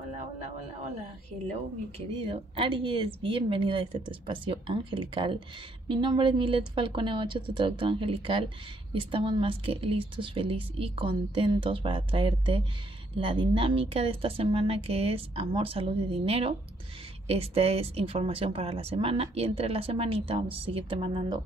Hola, hola, hola, hola. Hello, mi querido Aries. Bienvenido a este tu espacio angelical. Mi nombre es Milet Falcone 8, tu traductor angelical. Y estamos más que listos, felices y contentos para traerte la dinámica de esta semana que es amor, salud y dinero. Esta es información para la semana y entre la semanita vamos a seguirte mandando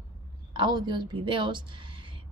audios, videos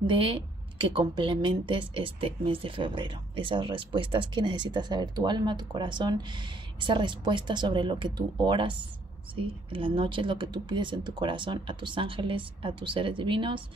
de que complementes este mes de febrero. Esas respuestas que necesitas saber tu alma, tu corazón, esa respuesta sobre lo que tú oras, ¿sí? En las noches lo que tú pides en tu corazón a tus ángeles, a tus seres divinos.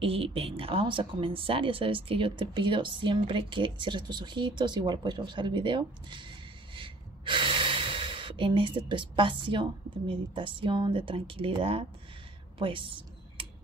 Y venga, vamos a comenzar. Ya sabes que yo te pido siempre que cierres tus ojitos, igual puedes pausar el video. En este tu espacio de meditación, de tranquilidad, pues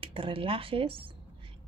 que te relajes,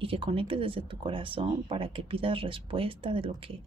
y que conectes desde tu corazón para que pidas respuesta de lo que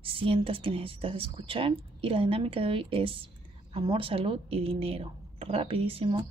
sientas que necesitas escuchar. Y la dinámica de hoy es amor, salud y dinero. Rapidísimo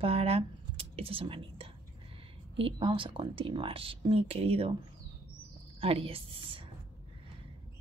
para esta semanita. Y vamos a continuar, mi querido Aries.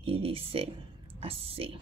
Y dice así.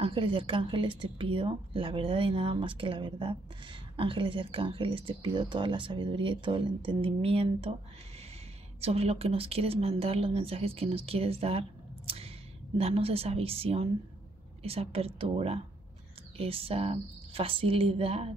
Ángeles y arcángeles, te pido la verdad y nada más que la verdad ángeles y arcángeles, te pido toda la sabiduría y todo el entendimiento sobre lo que nos quieres mandar, los mensajes que nos quieres dar. Danos esa visión, esa apertura, esa facilidad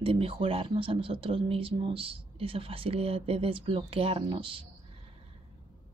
de mejorarnos a nosotros mismos, esa facilidad de desbloquearnos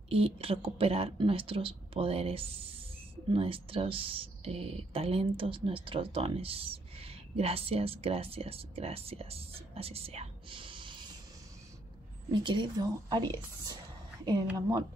y recuperar nuestros poderes, nuestros eh, talentos, nuestros dones. Gracias, gracias, gracias. Así sea. Mi querido Aries, el amor.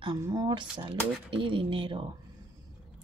Amor, salud y dinero.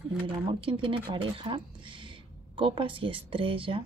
En el amor, quien tiene pareja, copas y estrella.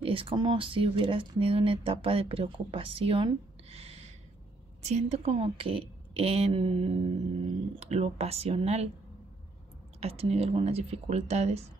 Es como si hubieras tenido una etapa de preocupación. Siento como que en lo pasional has tenido algunas dificultades,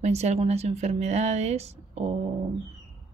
pueden ser algunas enfermedades o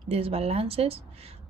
desbalances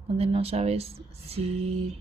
donde no sabes si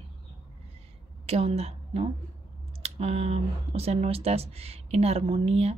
qué onda, ¿no? o sea, no estás en armonía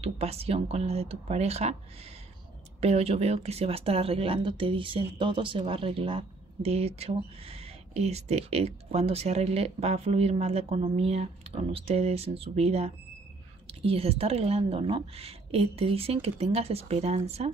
tu pasión con la de tu pareja, pero yo veo que se va a estar arreglando, te dicen, todo se va a arreglar. De hecho, este, eh, cuando se arregle va a fluir más la economía con ustedes en su vida, y se está arreglando, ¿no? Eh, te dicen que tengas esperanza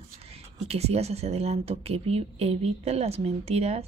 y que sigas hacia adelante, que evite las mentiras,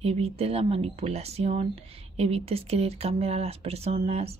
evite la manipulación, evites querer cambiar a las personas,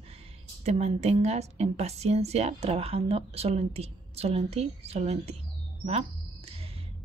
te mantengas en paciencia trabajando solo en ti, solo en ti, solo en ti, ¿va?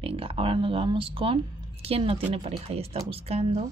Venga, ahora nos vamos con quien no tiene pareja y está buscando.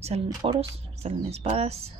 Salen oros, salen espadas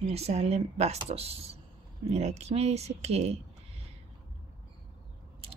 y me salen bastos. Mira, aquí me dice que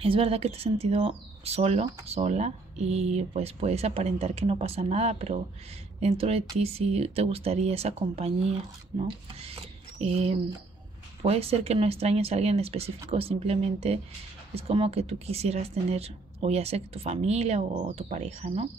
es verdad que te has sentido solo, sola, y pues puedes aparentar que no pasa nada, pero dentro de ti sí te gustaría esa compañía, ¿no? Em, puede ser que no extrañes a alguien específico, simplemente es como que tú quisieras tener, o ya sea tu familia o tu pareja, ¿no?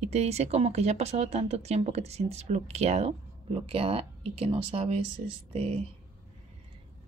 Y te dice como que ya ha pasado tanto tiempo que te sientes bloqueado, bloqueada y que no sabes, este,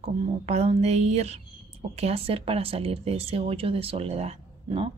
como para dónde ir o qué hacer para salir de ese hoyo de soledad, ¿no?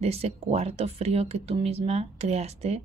De ese cuarto frío que tú misma creaste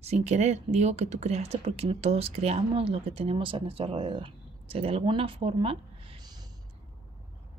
sin querer. Digo que tú creaste porque todos creamos lo que tenemos a nuestro alrededor. O sea, de alguna forma,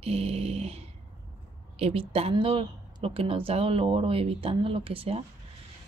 eh, evitando lo que nos da dolor o evitando lo que sea,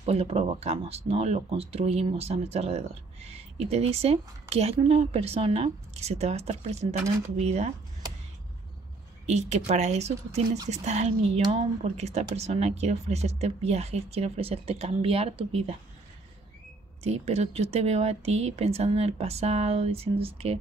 pues lo provocamos, ¿no? Lo construimos a nuestro alrededor y te dice que hay una persona que se te va a estar presentando en tu vida y que para eso tú tienes que estar al millón porque esta persona quiere ofrecerte viajes, quiere ofrecerte cambiar tu vida. ¿Sí? Pero yo te veo a ti pensando en el pasado, diciendo es que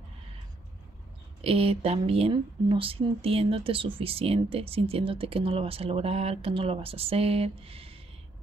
eh, también no sintiéndote suficiente, sintiéndote que no lo vas a lograr, que no lo vas a hacer,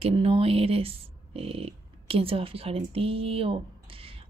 que no eres eh, quien se va a fijar en ti o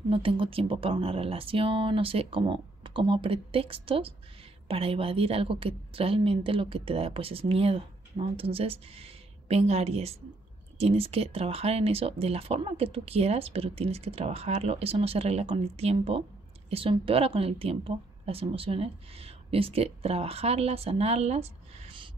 no tengo tiempo para una relación, no sé, como, como pretextos para evadir algo que realmente lo que te da pues es miedo, ¿no? Entonces, venga Aries, tienes que trabajar en eso de la forma que tú quieras, pero tienes que trabajarlo. Eso no se arregla con el tiempo, eso empeora con el tiempo, las emociones. Tienes que trabajarlas, sanarlas,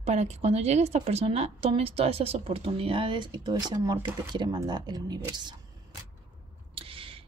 para que cuando llegue esta persona tomes todas esas oportunidades y todo ese amor que te quiere mandar el universo.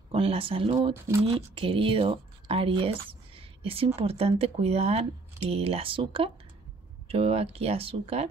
Con la salud, mi querido Aries, es importante cuidar el azúcar. Yo veo aquí azúcar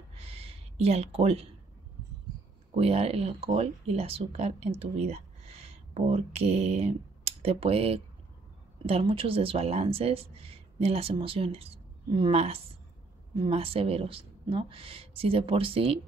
y alcohol cuidar el alcohol y el azúcar en tu vida, porque te puede dar muchos desbalances en las emociones, más, más severos, ¿no? Si de por sí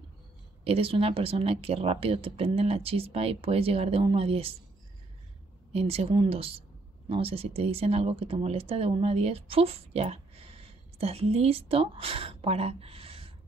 eres una persona que rápido te prende la chispa y puedes llegar de 1 a 10 en segundos, ¿no? O sea, si te dicen algo que te molesta de 1 a 10, ¡puf! Ya, estás listo para,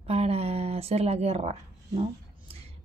para hacer la guerra, ¿no?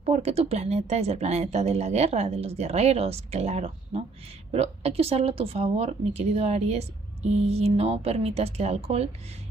porque tu planeta es el planeta de la guerra, de los guerreros, claro, ¿no? Pero hay que usarlo a tu favor, mi querido Aries, y no permitas que el alcohol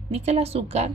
ni que el azúcar,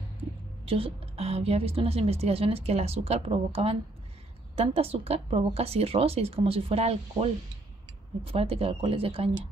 yo había visto unas investigaciones que el azúcar provocaban, tanta azúcar provoca cirrosis, como si fuera alcohol. Acuérdate que el alcohol es de caña.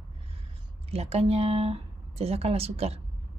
La caña se saca el azúcar,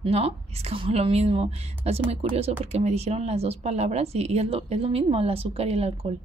¿no? Es como lo mismo. Hace muy curioso porque me dijeron las dos palabras y, es, lo, es lo mismo, el azúcar y el alcohol.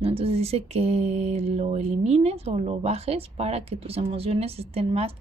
Entonces dice que lo elimines o lo bajes para que tus emociones estén más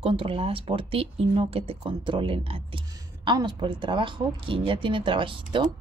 controladas por ti y no que te controlen a ti. Vámonos por el trabajo, quien ya tiene trabajito.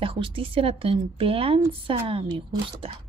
La justicia, la templanza, me gusta.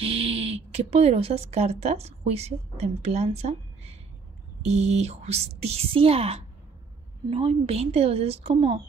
Qué poderosas cartas, juicio, templanza y justicia. No inventes, es como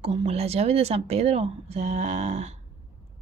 como las llaves de San Pedro, o sea,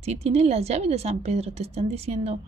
¿sí? Tiene las llaves de San Pedro, te están diciendo,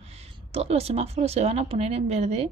todos los semáforos se van a poner en verde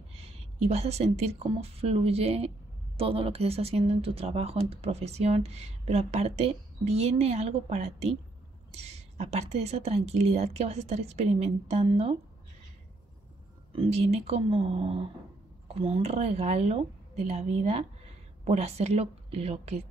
y vas a sentir cómo fluye todo lo que estás haciendo en tu trabajo, en tu profesión, pero aparte viene algo para ti. Aparte de esa tranquilidad que vas a estar experimentando, viene como, como un regalo de la vida por hacer lo, lo que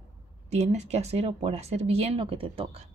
tienes que hacer o por hacer bien lo que te toca.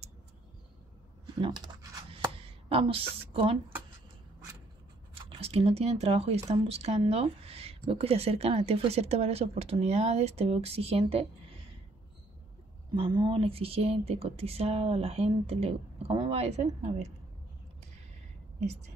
No. Vamos con los que no tienen trabajo y están buscando. Veo que se acercan a ti a ofrecerte varias oportunidades. Te veo exigente. Mamón, exigente, cotizado, la gente. Le... ¿Cómo va ese? A ver. Este.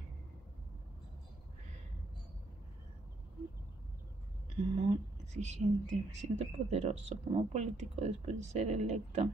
Mamón, exigente. Me siento poderoso como político después de ser electo.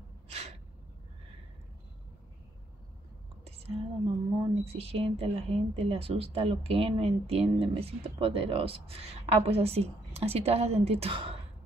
Mamón, exigente, a la gente le asusta lo que no entiende, me siento poderoso. Ah, pues así, así te vas a sentir tú.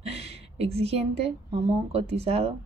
exigente, mamón, cotizado.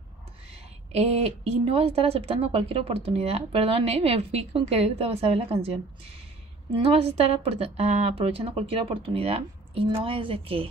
Eh, y no vas a estar aceptando cualquier oportunidad. Perdón, eh, me fui con querer saber la canción. No vas a estar aprovechando cualquier oportunidad y no es de que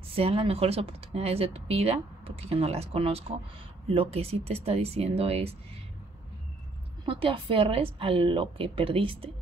sean las mejores oportunidades de tu vida, porque yo no las conozco. Lo que sí te está diciendo es no te aferres a lo que perdiste,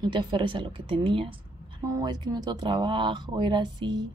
no te aferres a lo que tenías. No, es que nuestro trabajo era así.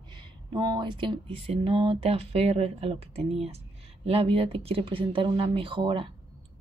No, es que dice, no te aferres a lo que tenías. La vida te quiere presentar una mejora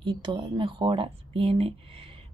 y todas mejoras viene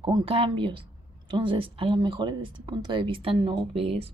con cambios. Entonces, a lo mejor desde este punto de vista no ves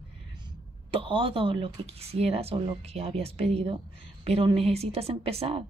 todo lo que quisieras o lo que habías pedido, pero necesitas empezar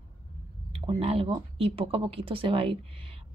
con algo y poco a poquito se va a ir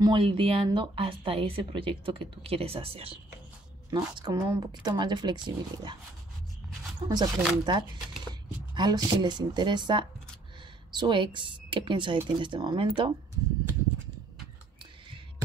moldeando hasta ese proyecto que tú quieres hacer. ¿No? Es como un poquito más de flexibilidad. Vamos a preguntar a los que les interesa su ex qué piensa de ti en este momento.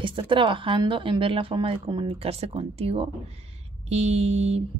Está trabajando en ver la forma de comunicarse contigo y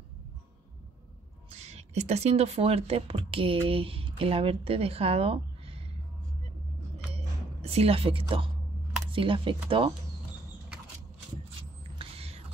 está siendo fuerte porque el haberte dejado eh, sí le afectó sí le afectó,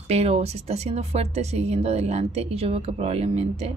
pero se está haciendo fuerte, siguiendo adelante y yo veo que probablemente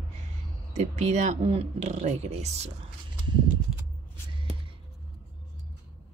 te pida un regreso.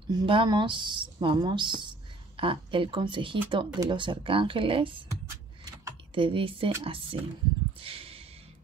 Vamos, vamos a el consejito de los arcángeles y te dice así.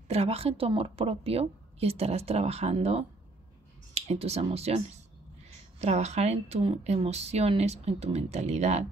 Trabaja en tu amor propio y estarás trabajando en tus emociones trabajar en tus emociones, en tu mentalidad,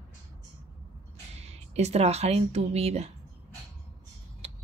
es trabajar en tu vida.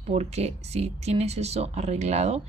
Porque si tienes eso arreglado,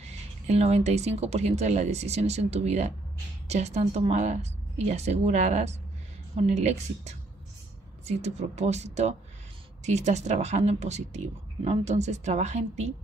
el 95% de las decisiones en tu vida ya están tomadas y aseguradas con el éxito. Si tu propósito, si estás trabajando en positivo, ¿no? Entonces trabaja en ti,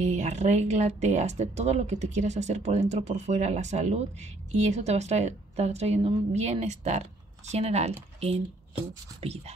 eh, arréglate, hazte todo lo que te quieras hacer por dentro, por fuera, la salud, y eso te va a estar trayendo un bienestar general en tu vida.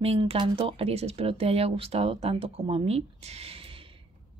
Me encantó, Aries, espero te haya gustado tanto como a mí.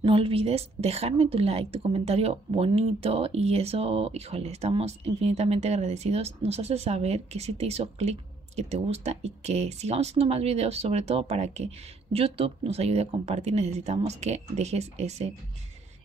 No olvides dejarme tu like, tu comentario bonito y eso, híjole, estamos infinitamente agradecidos. Nos hace saber que sí te hizo clic, que te gusta y que sigamos haciendo más videos, sobre todo para que YouTube nos ayude a compartir. Necesitamos que dejes ese,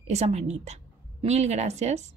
esa manita. Mil gracias.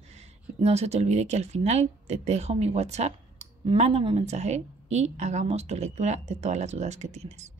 No se te olvide que al final te dejo mi WhatsApp. Mándame un mensaje y hagamos tu lectura de todas las dudas que tienes.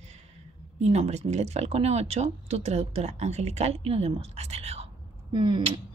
Mi nombre es Milet Falcone 8, tu traductora angelical y nos vemos. Hasta luego.